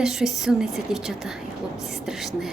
Це щось сунеться, дівчата і хлопці страшне.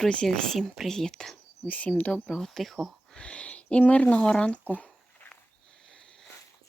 Друзі, усім привіт! Усім доброго, тихого і мирного ранку.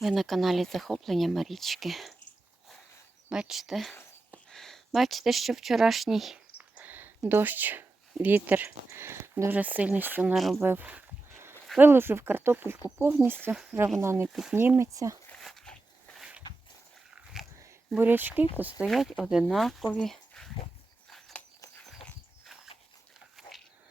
Ви на каналі Захоплення Марічки. Бачите? Бачите, що вчорашній дощ, вітер дуже сильний, що наробив. Виложив картопельку повністю, вже вона не підніметься. Бурячки постоять одинакові.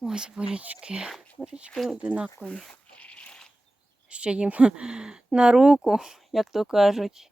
Ось бурячки. Бурячки одинакові. Ще їм на руку, як то кажуть.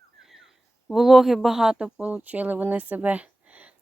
Вологи багато отримали, вони себе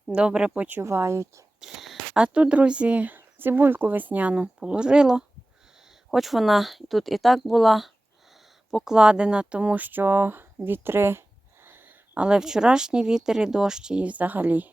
добре почувають. А тут, друзі, цибульку весняну положило. Хоч вона тут і так була покладена, тому що вітри. Але вчорашній вітер і дощ її взагалі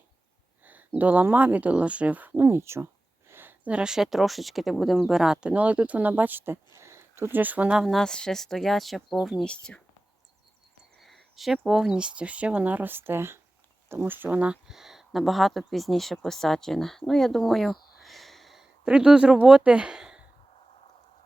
доламав і доложив. Ну нічого. Зараз ще трошечки ти будемо вбирати. Ну, але тут вона, бачите, тут же ж вона в нас ще стояча повністю. Ще повністю, ще вона росте, тому що вона набагато пізніше посаджена. Ну, я думаю, прийду з роботи,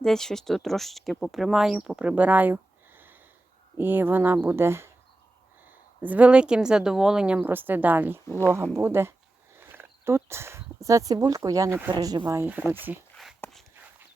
десь щось тут трошечки поприймаю, поприбираю, і вона буде з великим задоволенням рости далі. Влога буде. Тут за цибульку я не переживаю, друзі.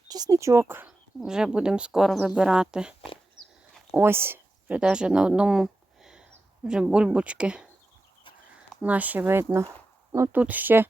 Чесничок вже будемо скоро вибирати. Ось, вже навіть на одному вже бульбочки наші видно. Ну тут ще,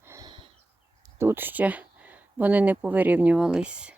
тут ще вони не повирівнювались.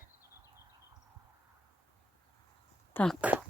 Так.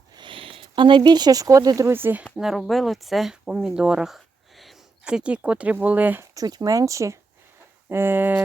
А найбільше шкоди, друзі, наробило це в помідорах. Це ті, котрі були чуть менші,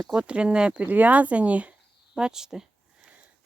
котрі не підв'язані. Бачите?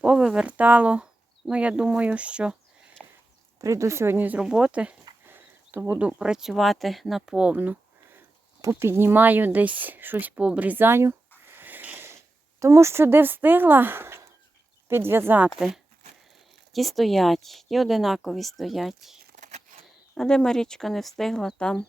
Повивертало. Ну, я думаю, що прийду сьогодні з роботи, то буду працювати наповну. Попіднімаю десь щось пообрізаю. Тому що де встигла підв'язати, ті стоять, ті одинакові стоять. А де Марічка не встигла, там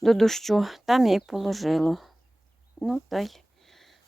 до дощу, там я й положило. Ну, та й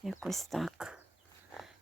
якось так.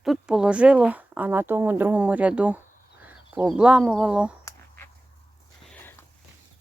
Тут положило, а на тому другому ряду пообламувало.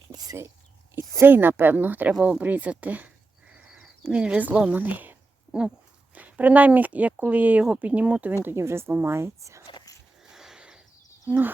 І цей, і цей, напевно, треба обрізати. Він вже зломаний. Ну, принаймні, як коли я його підніму, то він тоді вже зламається. Ну,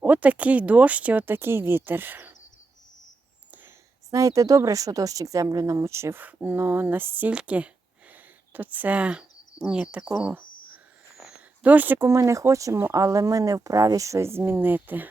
отакий дощ і отакий вітер. Знаєте, добре, що дощик землю намочив, але настільки, то це ні, такого. Дощику ми не хочемо, але ми не вправі щось змінити.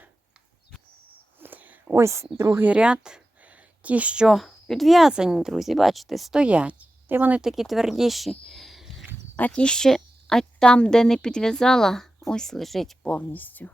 Ось другий ряд. Ті, що підв'язані, друзі, бачите, стоять. Ти вони такі твердіші. А ті ще, а там, де не підв'язала, ось лежить повністю.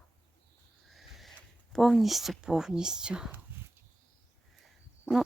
Повністю, повністю. Ну,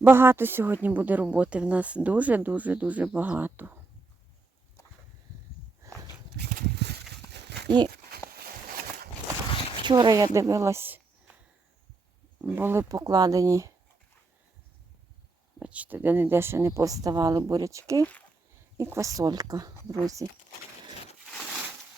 багато сьогодні буде роботи в нас. Дуже-дуже-дуже багато. І вчора я дивилась, були покладені, бачите, де не де ще не повставали бурячки і квасолька, друзі.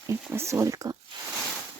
І квасолька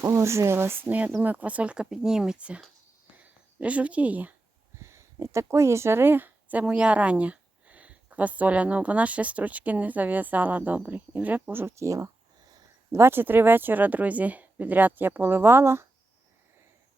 положилась. Ну, я думаю, квасолька підніметься. Вже жовтіє. І такої жари, це моя рання квасоля. Ну, вона ще стручки не зав'язала добре. І вже пожовтіла. Два чи три вечора, друзі, підряд я поливала.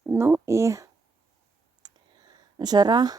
Ну і жара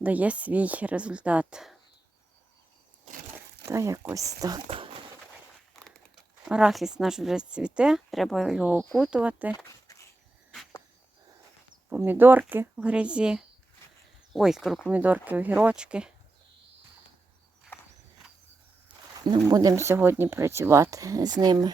дає свій результат. Та якось так. Арахіс наш вже цвіте, треба його окутувати. Помідорки в грязі. Ой, скоро помідорки, огірочки. Ну, будемо сьогодні працювати з ними.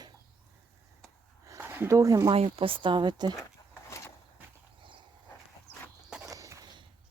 Дуги маю поставити.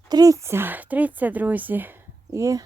Тріться, тріться, друзі. І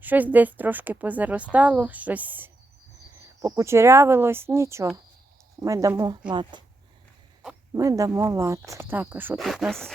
щось десь трошки позаростало, щось покучерявилось, нічого. Ми дамо лад. Ми дамо лад. Так, а що тут у нас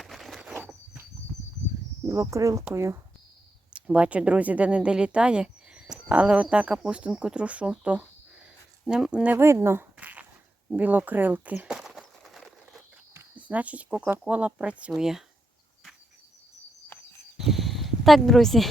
білокрилкою? Бачу, друзі, де не долітає, але отак капустинку трушу, то не, не видно білокрилки. Значить, Кока-Кола працює. Так, друзі,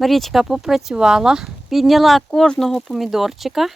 Марічка попрацювала, підняла кожного помідорчика,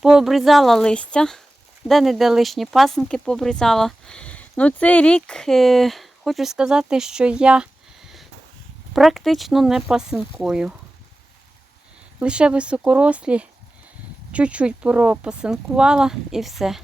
пообрізала листя, де-не-де лишні пасенки пообрізала. Ну, цей рік е, хочу сказати, що я практично не пасинкую. Лише високорослі, чуть-чуть пропасинкувала і все.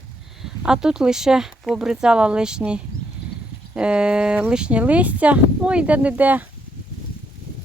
А тут лише пообрізала лишні, е, лишні листя, ну і де-не-де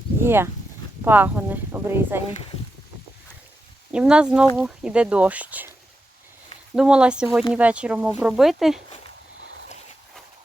є пагони обрізані. І в нас знову йде дощ. Думала сьогодні вечором обробити.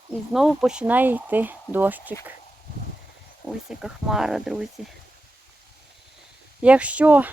І знову починає йти дощик. Ось яка хмара, друзі. Якщо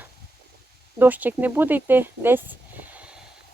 дощик не буде йти, десь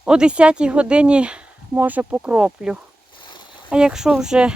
о 10 годині може покроплю. А якщо вже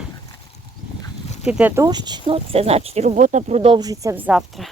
піде дощ, ну це значить робота продовжиться завтра.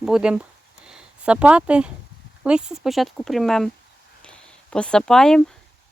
Будемо сапати. Листя спочатку приймемо, посапаємо.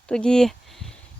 Тоді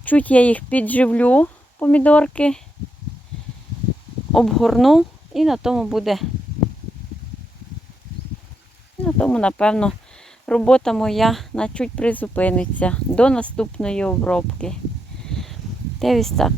чуть я їх підживлю, помідорки, обгорну і на тому буде. На тому, напевно, робота моя на чуть призупиниться до наступної обробки. Та ось так.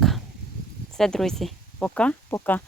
Все, друзі, пока-пока.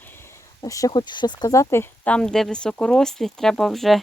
Ще хочу що сказати, там, де високорослі, треба вже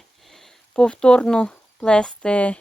повторно плести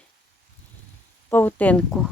павутинку.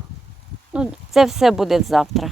Ну, це все буде завтра.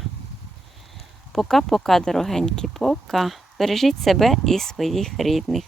Пока-пока, дорогенькі, пока. Бережіть себе і своїх рідних.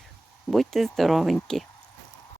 Будьте здоровенькі.